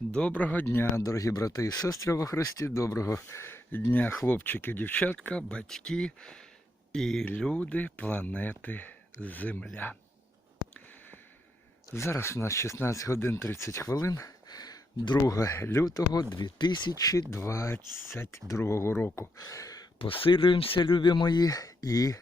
Доброго дня, дорогі брати і сестри во Христі, доброго дня, хлопчики, дівчатка, батьки і люди планети Земля. Зараз у нас 16 годин 30 хвилин, 2 лютого 2022 року. Посилюємося, любі мої, і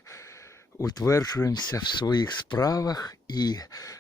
утверджуємося в своїх справах і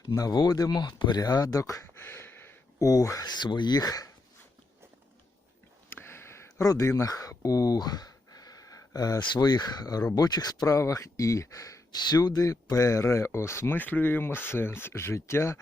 наводимо порядок у своїх родинах, у е, своїх робочих справах і всюди переосмислюємо сенс життя,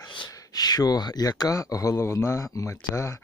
що яка головна мета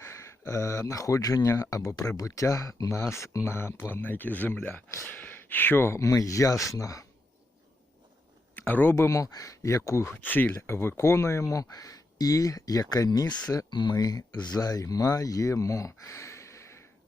е, знаходження або прибуття нас на планеті Земля. Що ми ясно робимо, яку ціль виконуємо і яке місце ми займаємо.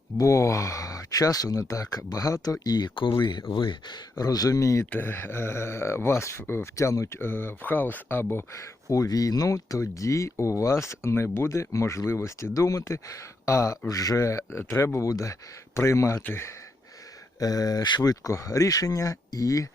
Бо часу не так багато, і коли ви розумієте, е, вас втягнуть е, в хаос або у війну, тоді у вас не буде можливості думати, а вже треба буде приймати е, швидко рішення і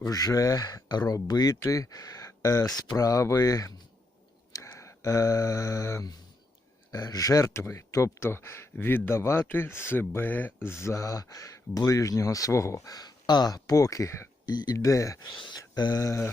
вже робити справи е, е, жертви, тобто віддавати себе за ближнього свого. А поки йде е,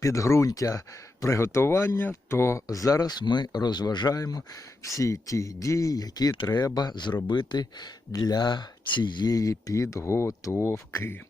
підґрунтя приготування, то зараз ми розважаємо всі ті дії, які треба зробити для цієї підготовки.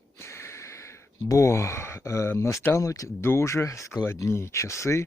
Бо е, настануть дуже складні часи,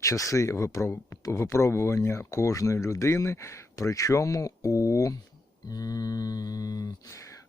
часи випро- випробування кожної людини, причому у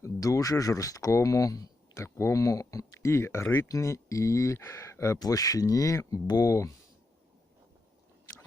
дуже жорсткому такому і ритмі, і е, площині, бо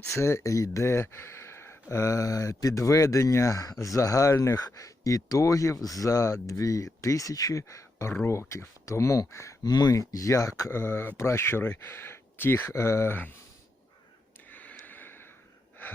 це йде е, підведення загальних ітогів за 2000 років. Тому ми, як е, пращури тих е,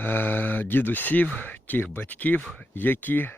е, дідусів, тих батьків, які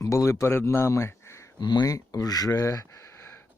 були перед нами, ми вже,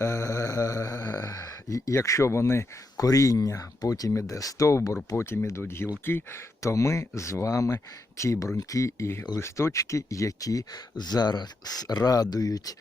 е, якщо вони коріння, потім іде стовбур, потім ідуть гілки, то ми з вами ті бруньки і листочки, які зараз радують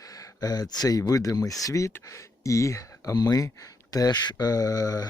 цей видимий світ, і ми теж е,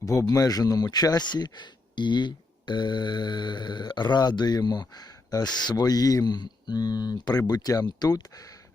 в обмеженому часі і е, радуємо е, своїм прибуттям тут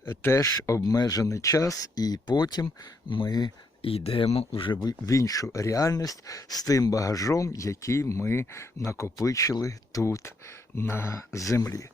е, теж обмежений час, і потім ми йдемо вже в іншу реальність з тим багажом, який ми накопичили тут на землі.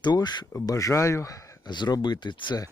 Тож бажаю зробити це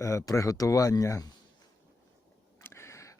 е, приготування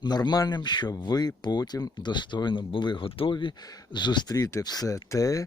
нормальним, щоб ви потім достойно були готові зустріти все те,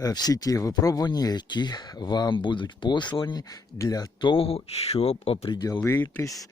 е, всі ті випробування, які вам будуть послані для того, щоб оприділитись,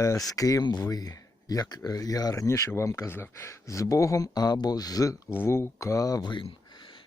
е, з ким ви. Як я раніше вам казав, з Богом або з лукавим.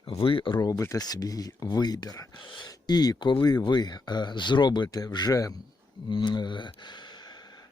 Ви робите свій вибір. І коли ви е, зробите вже е,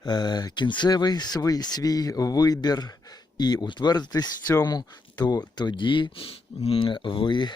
е, кінцевий свій, свій вибір і утвердитесь в цьому, то тоді ви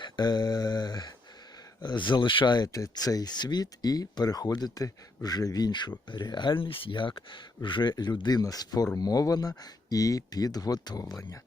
залишаєте цей світ і переходите вже в іншу реальність, як вже людина сформована і підготовлена.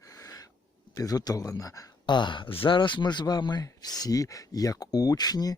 підготовлена. А зараз ми з вами всі, як учні,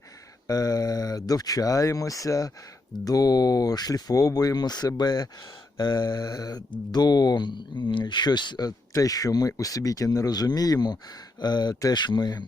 е, довчаємося, дошліфовуємо себе, е, до щось е, те, що ми у світі не розуміємо, теж ми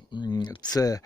це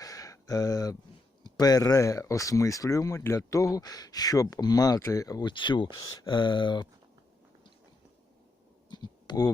переосмислюємо для того, щоб мати оцю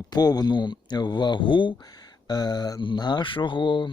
повну вагу нашого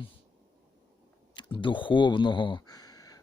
духовного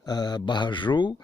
е, багажу.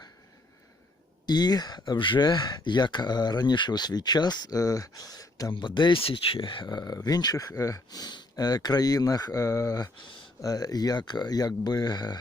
І вже як е, раніше у свій час, е, там в Одесі чи е, в інших е, е, країнах, е, е, як, якби е,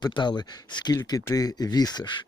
питали, скільки ти вісиш,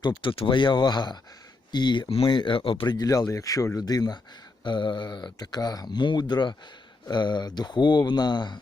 тобто твоя вага. І ми е, оприділяли, якщо людина е, така мудра, е, духовна,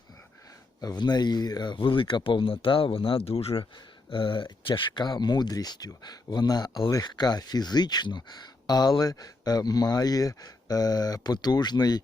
в неї е, велика повнота, вона дуже е, тяжка мудрістю. Вона легка фізично, але е, має е, потужний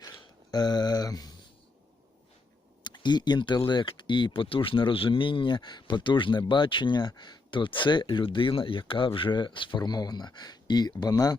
е, і інтелект, і потужне розуміння, потужне бачення, то це людина, яка вже сформована. І вона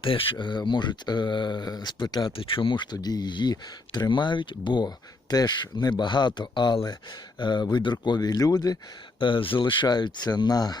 теж е, можуть е, спитати, чому ж тоді її тримають, бо теж небагато, але е, вибіркові люди залишаються на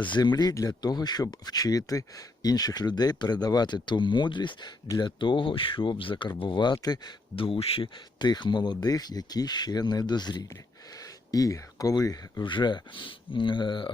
землі для того, щоб вчити інших людей передавати ту мудрість для того, щоб закарбувати душі тих молодих, які ще не дозрілі. І коли вже е,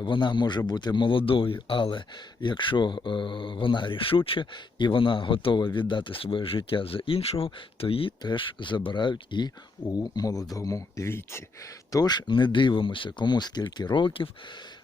вона може бути молодою, але якщо е, вона рішуча і вона готова віддати своє життя за іншого, то її теж забирають і у молодому віці. Тож не дивимося, кому скільки років,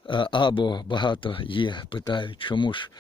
е, або багато є, питають, чому ж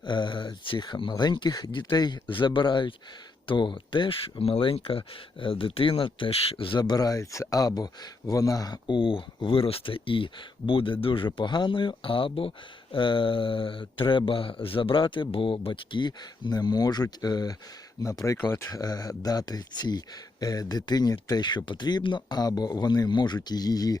цих маленьких дітей забирають то теж маленька е, дитина теж забирається, або вона у виросте і буде дуже поганою, або е, треба забрати, бо батьки не можуть, е, наприклад, е, дати цій е, дитині те, що потрібно, або вони можуть її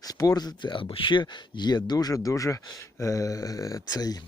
спортити, або ще є дуже-дуже е, цей.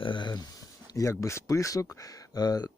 Е, якби список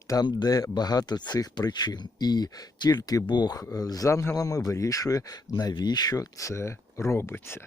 там, де багато цих причин. І тільки Бог е, з ангелами вирішує, навіщо це робиться.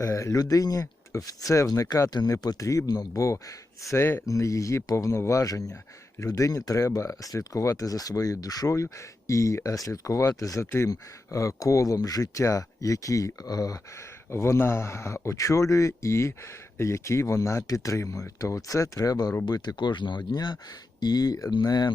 Е, Людині в це вникати не потрібно, бо це не її повноваження. Людині треба слідкувати за своєю душою і е, слідкувати за тим е, колом життя, який е, вона очолює і який вона підтримує. То це треба робити кожного дня і не,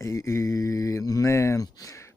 і, не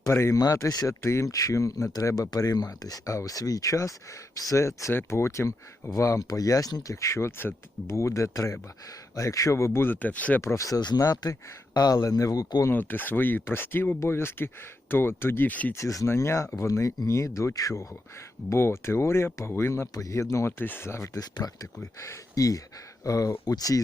перейматися тим, чим не треба перейматися. А у свій час все це потім вам пояснять, якщо це буде треба. А якщо ви будете все про все знати, але не виконувати свої прості обов'язки, то тоді всі ці знання вони ні до чого. Бо теорія повинна поєднуватись завжди з практикою. І е, у цій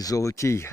золотій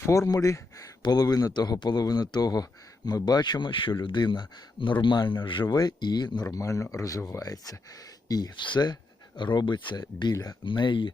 формулі половина того, половина того, ми бачимо, що людина нормально живе і нормально розвивається. І все робиться біля неї,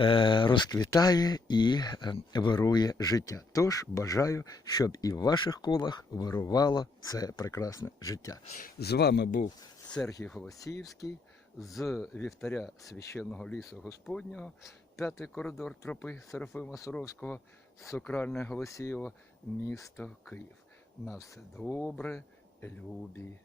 е, розквітає і е, вирує життя. Тож бажаю, щоб і в ваших колах вирувало це прекрасне життя. З вами був Сергій Голосіївський з вівтаря священного лісу Господнього, п'ятий коридор тропи Серафима Суровського, Сокральне Голосієво, місто Київ. На все добре, любі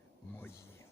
мої.